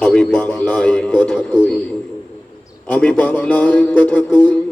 আমি বাংলায় কথা কই। আমি বাংলায় কথা কই।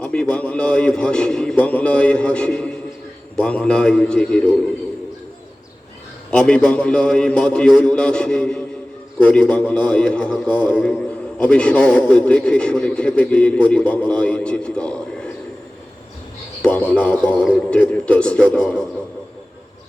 আমি বাংলায় ভাসি, বাংলায় হাসি, বাংলায় জেগে রই। আমি বাংলায় মাতি উল্লাসে, করি বাংলায় হাহাকার। আমি সব দেখে শুনে খেপে গিয়ে করি বাংলায় চিৎকার। বাংলা আমার তৃপ্ত স্লোগান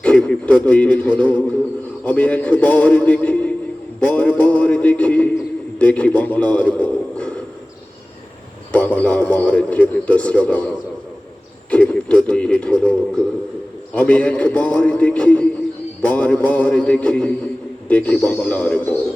ক্ষিপ্ত তীর ধনুক আমি একবার দেখি বারবার দেখি দেখি বাংলার মুখ। বাংলা আমার তৃপ্ত স্লোগান ক্ষিপ্ত তীর ধনুক আমি একবার দেখি, বারবার দেখি দেখি বাংলার মুখ।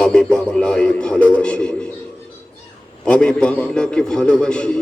আমি বাংলায় ভালোবাসি। আমি বাংলাকে ভালোবাসি।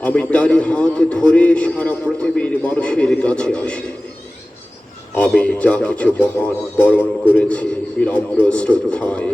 আমি তারই হাত ধরে সারা পৃথিবীর মানুষের কাছে আসি। আমি যা কিছু মহান বরণ করেছি বিনম্র শ্রদ্ধায়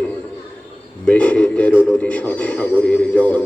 মেশে তেরো নদী সাত সাগরের জল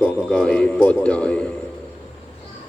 গঙ্গায়, পদ্মায়।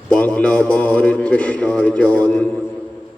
বাংলা আমার তৃষ্ণার জল,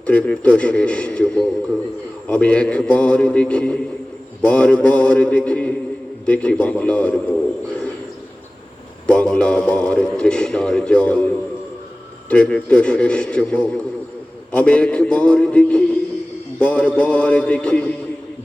তৃপ্ত শেষ যুবক, আমি একবার দেখি, বারবার দেখি দেখি বাংলার মুখ। বাংলা আমার তৃষ্ণার জল শেষ চুমুক আমি একবার দেখি, বারবার দেখি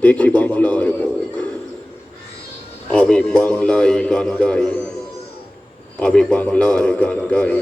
দেখি বাংলার মুখ। আমি বাংলায় গান গাই, আমি বাংলার গান গাই।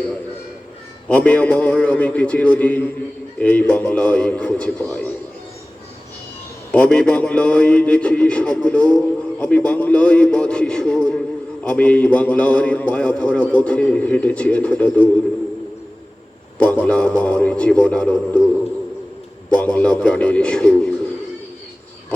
আমি আমার আমি কি চিরদিন এই বাংলায় খুঁজে পাই। আমি বাংলায় দেখি স্বপ্ন, আমি বাংলায় বাঁধি সুর। আমি এই বাংলার মায়া ভরা পথে হেঁটেছি এতটা দূর। বাংলা আমার জীবন আনন্দ, বাংলা প্রাণীর সুখ।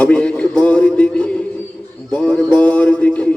আমি একবার দেখি, বারবার দেখি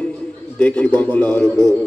দেখি বাংলার মুখ।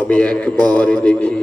আমি একবার দেখি,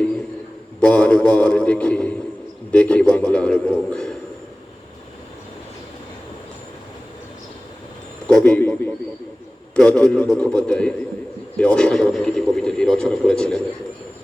বারবার দেখি দেখি বাংলার মুখ। কবি প্রতুল মুখোপাধ্যায় অসাধারণ গীতি কবিতাটি রচনা করেছিলেন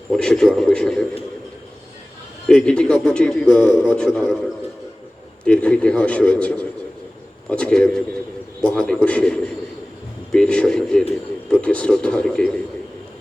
উনিশশো চুরানব্বই সালে। এই গীতি কাব্যটি রচনার দীর্ঘ ইতিহাস রয়েছে। আজকে মহান একুশের বীর শহীদদের প্রতি শ্রদ্ধা রেখে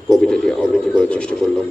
কবিতাটি আবৃত্তি করার চেষ্টা করলাম।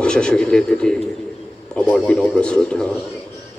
ভাষা শহীদদের প্রতি আমার বিনম্র শ্রদ্ধা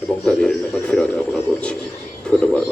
এবং তাদের ফেরত কামনা করছি। ধন্যবাদ।